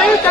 ¡Ahí